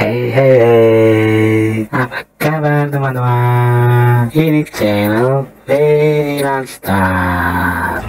Hey hey Apa kabar teman-teman? Ini channel Baby Star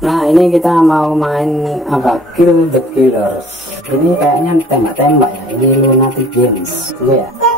Nah ini kita mau main apa? Kill the Killers. Ini kayaknya tembak-tembak ya. Ini Lunatic Games. Iya. ya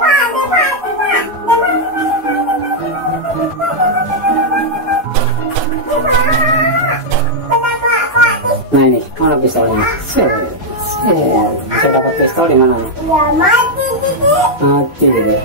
mana pistolnya? Set, set. Bisa dapat pistol di mana nih? Mati deh.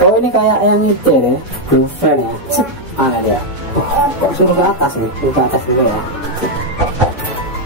Oh ini kayak yang itu deh, Buffen ya. Set, mana dia? Oh, kok suruh ke atas nih? Suruh ke atas dulu ya. Set.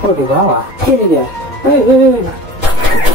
Oh di bawah. Ini dia. Hei, hei, hei.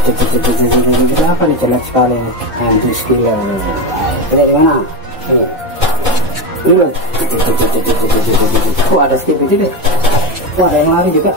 Ini apa nih jelek sekali nih? Anti skill. Tidak di mana? Ini. Ini. Oh ada skip itu deh. Wah ada yang lari juga.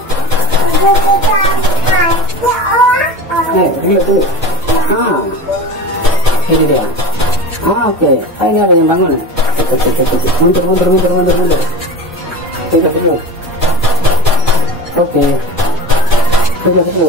Eh, lihat dulu. Ah, ini dia. Ah, oke. Okay. Ah, ini ada yang bangun. Mundur, mundur, mundur, mundur, mundur. Tidak dulu. Oke. Tidak dulu.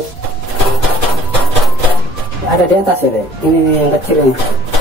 Ada di atas ya, deh. Ini nih yang kecil ini.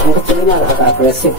Yang kecil ini agak agresif.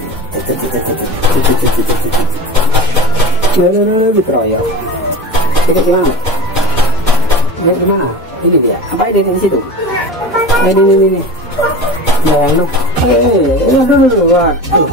Loh, loh, dikeroyok. Itu gimana? Ini gimana? Ini dia. Apa ini di situ? Ini ini ini. ini. Yang lu. Eh, ini dulu dulu. Waduh.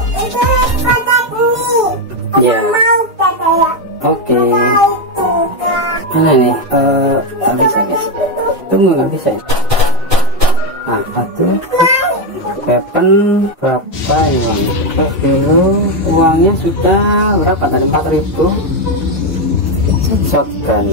Ya. Oke. Mana nih? Eh, nggak bisa guys. Tunggu nggak bisa. Ah, satu. Weapon berapa ini bang? Terus dulu uangnya sudah berapa tadi? Empat ribu. Shotgun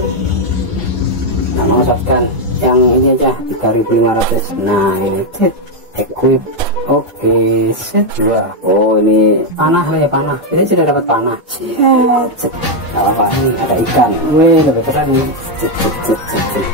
nah mau shotgun yang ini aja 3500 nah ini. Set. Equip. Oke set. Dua. Oh ini panah ya panah. Ini sudah dapat panah. Set. Set. Gak apa ini ada ikan. Wih lebih keren nih. Set set set set, set.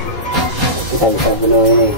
bisa bisa bunuh ini.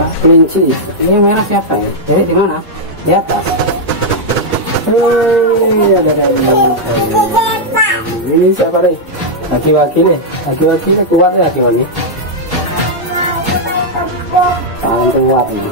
Ah kelinci. Ini merah siapa ya? Ini di mana? Di atas. Wih, ada ada ini siapa nih? Laki-laki nih. Laki-laki kuat ya laki-laki kuat ini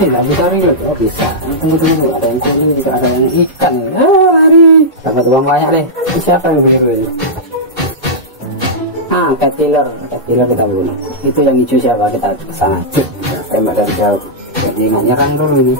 eh nggak bisa real oh bisa tunggu tunggu ada yang kuning juga ada yang ikan ah lari dapat uang banyak deh ini siapa yang biru ini ah cat killer cat killer kita bunuh itu yang hijau siapa kita ke sana tembak dari jauh jadi nggak nyerang dulu ini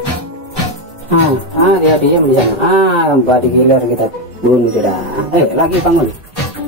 ah ah dia diam di sana ah body killer kita bunuh sudah eh lagi bangun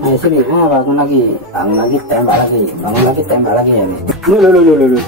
Ayo sini, ah bangun lagi, bangun lagi, tembak lagi, bangun lagi, tembak lagi ya. Lu lu lu lu lu.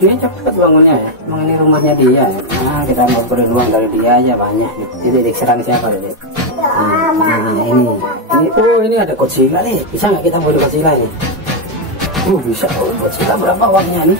Dia cepet bangunnya ya, emang ini rumahnya dia. Nah kita ngumpulin uang dari dia aja banyak. Ini diserang siapa ini? Nah, nah, ini, ini, oh ini ada Godzilla nih. Bisa nggak kita bunuh Godzilla ini? Uh bisa, oh Godzilla berapa uangnya nih?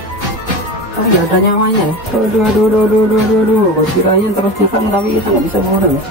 Oh nggak ada nyawanya nih. Aduh aduh aduh aduh aduh aduh, aduh. Godzilla nya terus diserang tapi kita nggak bisa bunuh ya.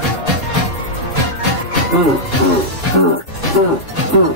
Hmm, hmm, hmm. Hmm, hmm.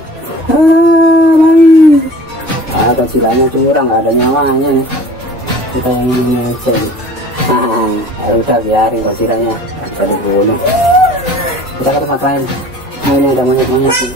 Ah. Ah, kecilannya curang, nggak ada nyawanya nih. Kita yang aja ya udah biarin kecilannya. Bisa dibunuh. Kita ke tempat lain. Ini ada monyet-monyet sih.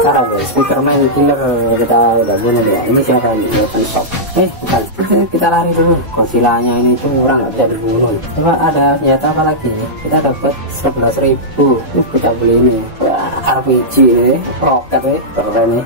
Sekarang guys, Speakerman killer kita udah bunuh ya. Ini siapa ini? Weapon shop. Eh, bukan. kita lari dulu. Konsilanya ini curang nggak bisa dibunuh. Coba ada senjata apa lagi? Kita dapat 11.000 Uh, kita beli ini. RPG nih, roket nih, keren nih.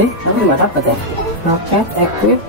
Eh, tapi nggak dapat ya? Roket, equip.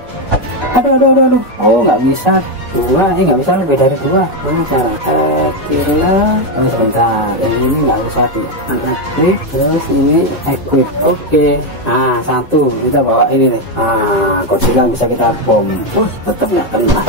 Aduh, aduh, aduh, aduh. Oh, nggak bisa. Dua, ini nggak bisa lebih dari dua. Mana cara? Eh, killer. Oh, sebentar. Yang ini nggak usah di equip. Terus ini equip. Oke. Nah, satu. Kita bawa ini nih. Ah, Godzilla bisa kita bom. Wah, tetap nggak kena.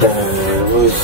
Terus,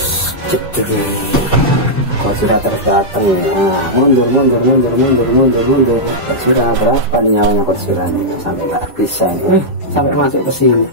cedera. Godzilla terus datang ya. Nah, mundur, mundur, mundur, mundur, mundur, mundur. Godzilla berapa nih nyawanya Godzilla nih? Sampai nggak bisa ini. Wih, sampai masuk ke sini.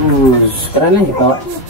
Hmm, keren nih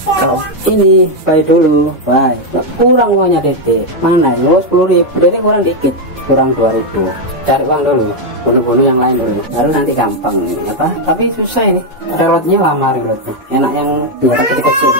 kalau ini buy dulu nah, kurang uangnya dede mana lo sepuluh ribu dede kurang dikit kurang dua ribu cari uang dulu bunuh-bunuh yang lain dulu. Baru nanti gampang ini. Apa? Tapi susah ini. Reloadnya lama reloadnya enak yang biar kecil-kecil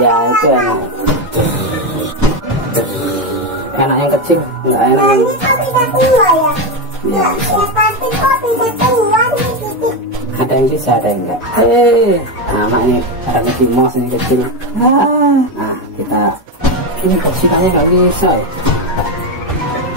ya itu enak. Enak yang kecil nggak enak yang kok ya? ya, kok ada yang bisa ada yang enggak eh. Nama ini ada Mickey Mouse ini kecil. Ah, nah kita ini kecilannya nggak bisa ya.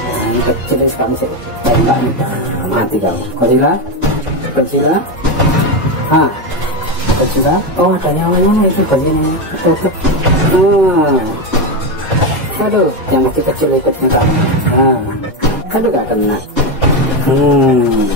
nah, ini kecil ini sekali sih Mati kamu Godzilla Godzilla ah Godzilla oh ada nyawanya itu? Godzilla tutup ah. Aduh yang masih kecil ikut nggak ah aduh gak kena hmm.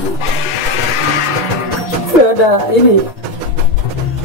Ada ini.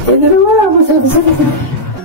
Ini rumah besar besar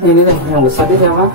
ini deh yang besar ini siapa?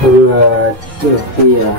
Waduh iya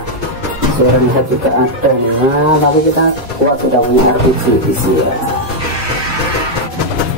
suara lihat juga ada nah tapi kita kuat sudah punya RPG di sini ya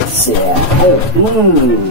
siap ayo hmm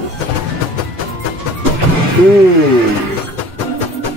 hmm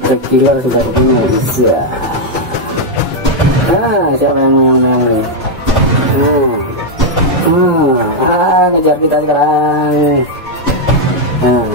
Kekiller sudah punya bisa ah siapa yang yang yang Hmm. Hmm. Ah, kejar kita sekarang. Nah.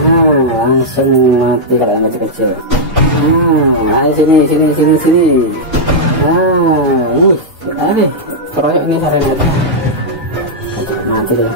Nah, langsung mati kalau yang kecil-kecil. Nah, sini, sini, sini, sini. Nah, uh, ini keroyok ini sari nanti. Deh.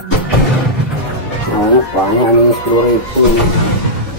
Awalnya banyak nih sepuluh.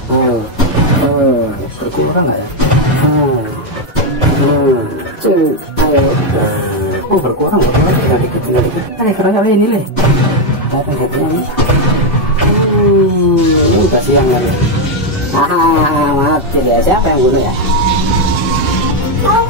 Oh, oh, berkurang nggak ya? Hmm. Hmm. Cuk, ayo. Oh berkurang berkurang tinggal dikit tinggal dikit. Eh kerja ini leh. Apa? Hmm, siang kali. Ah, dia. Siapa yang bunuh ya? Oh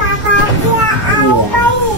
ini?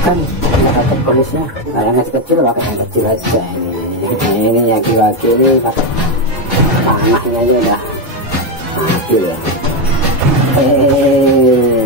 Kan dapat polisnya. Nah, yang kecil pakai yang kecil aja ini. Ini yang laki ini pakai aja udah mati ya. Eh,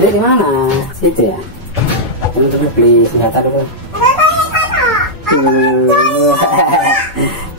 ini di mana? Situ ya. Teman-teman beli senjata dulu. Hmm.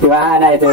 di mana itu?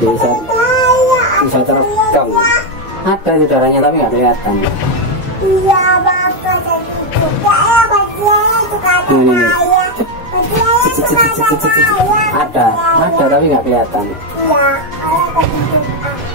Bisa bisa terekam. Ada di darahnya tapi nggak kelihatan. Iya bapak jadi juga ya bagian suka ada Ini, saya. Ada. Ada, tapi nggak kelihatan.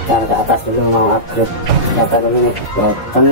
Iya, ke atas dulu mau upgrade senjata dulu nih. Weapon.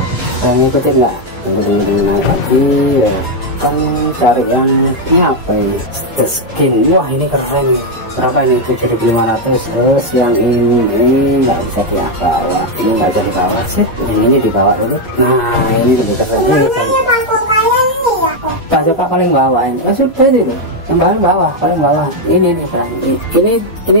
Saya ngikutin nggak? Ngikutin naik lagi. ya. Kan cari yang ini apa ini? The skin. Wah ini keren. Berapa ini? 7.500 Terus yang ini ini nggak bisa dibawa. Ini nggak bisa dibawa sih. Yang ini dibawa dulu. Nah ini lebih keren. Ini. Ini ini ya kok. Pak Joko paling bawah ini. Oh, sudah itu. Yang paling bawah, paling bawah. Ini nih Bang. Ini ini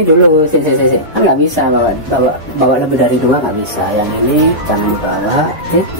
dulu sih sih sih. Kan nggak bisa bawa bawa bawa lebih dari dua nggak bisa. Yang ini jangan dibawa.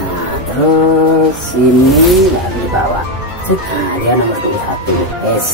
Nah terus ini nggak dibawa. Nah dia nomor dua satu. Yes.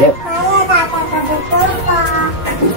Yuk.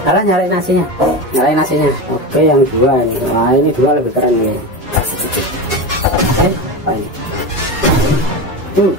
Kalian nyalain nasinya. Nyalain nasinya. Oke yang dua ini. Wah ini dua lebih keren nih. Eh, apa? Tuh.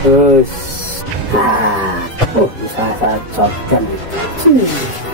Terus. Nah. Oh, bisa saya shotgun.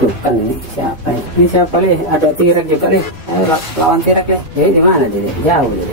Bukan ini siapa ini? Ini siapa nih? Ada tirek juga nih. Ayo la- lawan tirek nih. Jadi di mana jadi? Jauh jadi.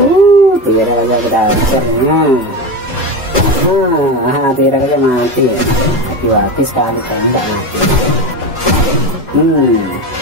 Uh, tirek aja kita hancurnya. Ah, tirek aja mati ya. Hati-hati sekali kan nggak mati. Hmm.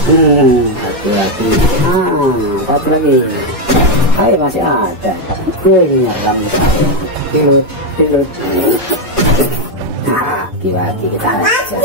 Hmm, hati-hati. Satu lagi. Ayo masih ada. Gue nyelam Tilut, tilut. Nah, hati-hati kita hajar.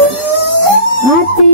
Mati.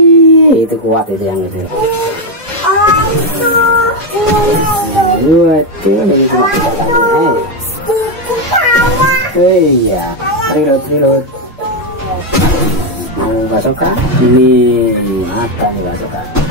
Itu kuat itu yang itu. Itu. Ini kita lagi. Eh, eh, iya. Reload, reload. Mau basoka? Ini mata nih basoka.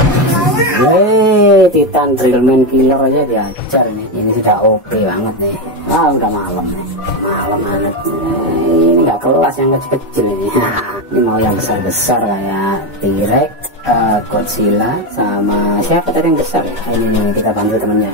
Hei, Titan Drillman Killer aja diajar nih. Ini sudah OP banget nih. Ah, udah malam nih. Malam banget. Eh, ini nggak kelas yang kecil-kecil ini. ini mau yang besar-besar kayak T-Rex, eh, Godzilla, sama siapa tadi yang besar ya? Ini nih kita bantu temennya.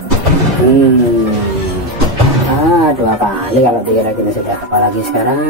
Hmm. Ah, dua kali kalau T-Rex ini sudah. Apalagi sekarang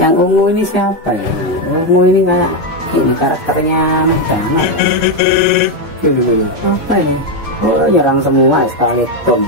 yang ungu ini siapa ya? Ungu ini kayak ini karakternya. Hmm, Apa ini? Oh, nyerang semua Skeleton.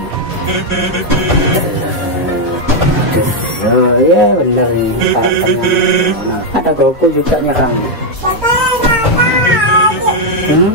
killer nih karakternya ada Goku juga nyerang hmm?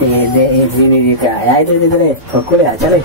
Ini, ini juga ya itu itu deh Goku ya deh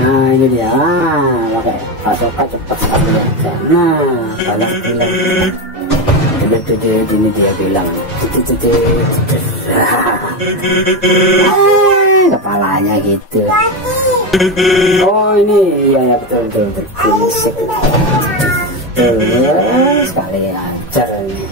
nah ini dia ah pakai pasoka cepat sekali aja nah killer dia ini dia bilang kepalanya gitu. Oh ini iya ya betul betul betul. Fisik sekali ajar ini.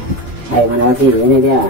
Ayo mana lagi? Ini dia.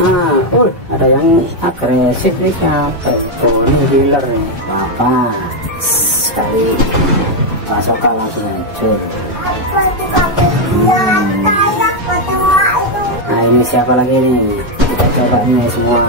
Ah oh ada yang agresif nih siapa? Oh ini healer nih. Apa? Sekali. Pasoka langsung hancur nah ini siapa lagi nih kita coba nih semua.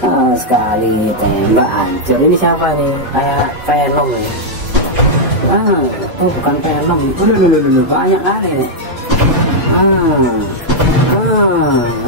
Oh, sekali tembak hancur. Ini siapa nih kayak venom nih ah oh bukan venom. Dulu dulu dulu banyak kan ini. Ah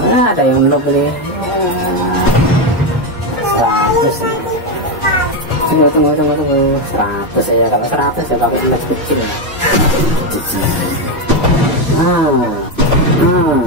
ah ada yang noob nih seratus. Tunggu tunggu tunggu tunggu. Seratus ya kalau seratus ya pakai senjata kecil. Ah ah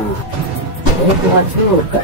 ini kuat juga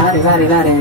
lari lari lari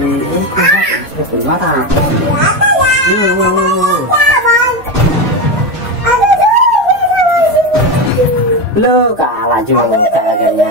lo kalah juga akhirnya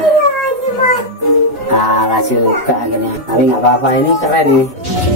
kalah juga akhirnya tapi nggak apa-apa ini keren nih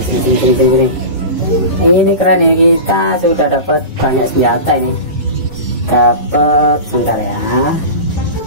sini ini keren ya kita sudah dapat banyak senjata ini dapat sebentar ya.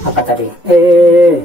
Apa tadi? Eh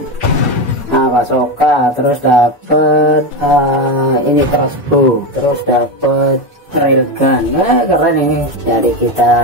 nah basoka terus dapat uh, ini crossbow. Terus dapat railgun eh keren ini. Jadi kita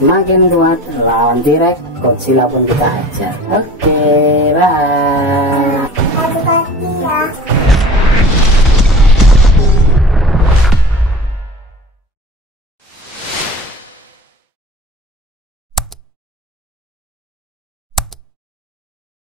semakin kuat lawan direct Godzilla pun kita ajar oke okay, bye